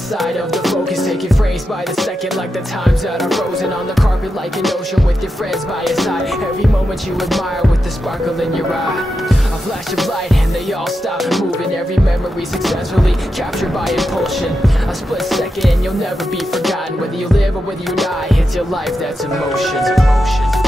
side of the focus Taking frames by the second like the times that are frozen On the carpet like an ocean with your friends by your side. Every moment you admire with the sparkle in your eye. A flash of light and they all stop moving Every memory successfully captured by impulsion. A split second and you'll never be forgotten Whether you live or whether you die It's your life that's emotion, emotion.